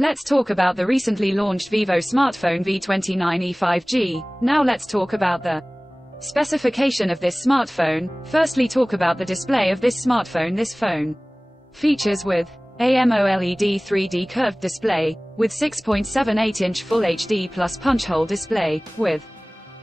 Let's talk about the recently launched Vivo smartphone V29e 5G. Now let's talk about the specification of this smartphone. Firstly talk about the display of this smartphone. This phone features with AMOLED 3D curved display, with 6.78-inch Full HD plus punch hole display, with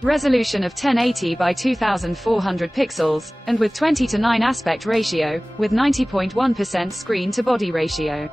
resolution of 1080 by 2400 pixels, and with 20 to 9 aspect ratio, with 90.1% screen to body ratio.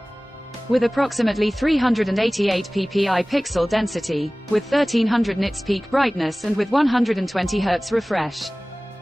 With approximately 388 ppi pixel density, with 1300 nits peak brightness and with 120 Hz refresh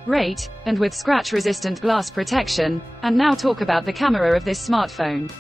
rate, and with scratch-resistant glass protection, and now talk about the camera of this smartphone.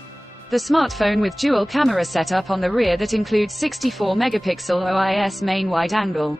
The smartphone with dual camera setup on the rear that includes 64 megapixel OIS main wide angle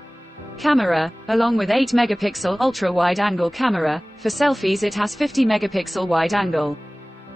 camera, along with 8 megapixel ultra wide angle camera. For selfies it has 50 megapixel wide angle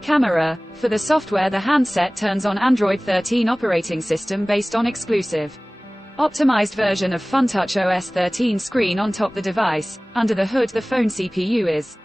camera. For the software the handset turns on Android 13 operating system based on exclusive optimized version of FunTouch OS 13 screen on top the device. Under the hood the phone CPU is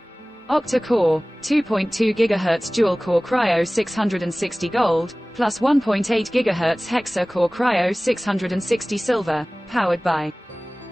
octa-core, 2.2 GHz dual-core Kryo 660 Gold, plus 1.8 GHz hexa-core Kryo 660 Silver, powered by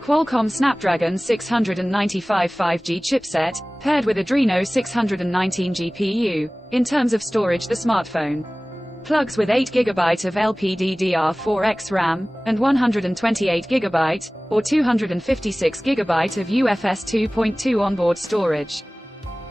Qualcomm Snapdragon 695 5G chipset, paired with Adreno 619 GPU. In terms of storage the smartphone plugs with 8GB of LPDDR4X RAM, and 128GB, or 256GB of UFS 2.2 onboard storage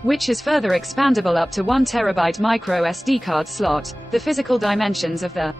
which is further expandable up to 1TB micro SD card slot. The physical dimensions of the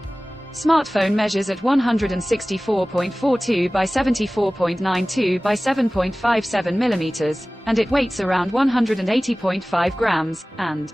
Smartphone measures at 164.42 by 74.92 by 7.57 millimeters, and it weighs around 180.5 grams, and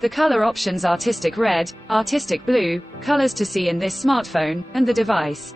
the color options artistic red, artistic blue, colors to see in this smartphone, and the device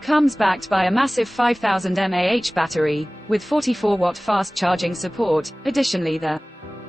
comes backed by a massive 5000 mAh battery, with 44 watt fast charging support. Additionally the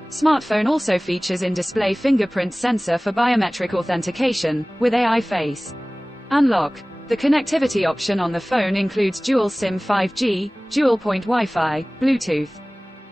smartphone also features in-display fingerprint sensor for biometric authentication, with AI face Unlock. The connectivity option on the phone includes dual SIM 5G, dual point Wi-Fi, Bluetooth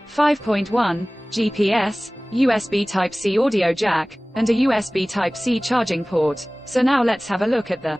5.1, GPS, USB Type-C audio jack, and a USB Type-C charging port. So now let's have a look at the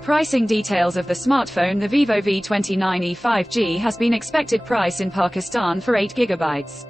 pricing details of the smartphone. The Vivo V29e 5G has been expected price in Pakistan for 8 gigabytes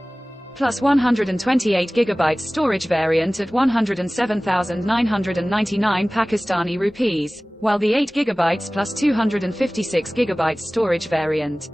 plus 128 GB storage variant at 107,999 Pakistani rupees, while the 8 GB plus 256 GB storage variant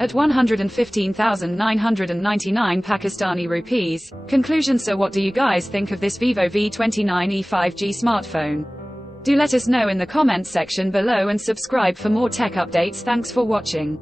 at 115,999 Pakistani rupees. Conclusion So what do you guys think of this Vivo V29e 5G smartphone? Do let us know in the comments section below and subscribe for more tech updates. Thanks for watching.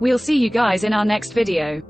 We'll see you guys in our next video.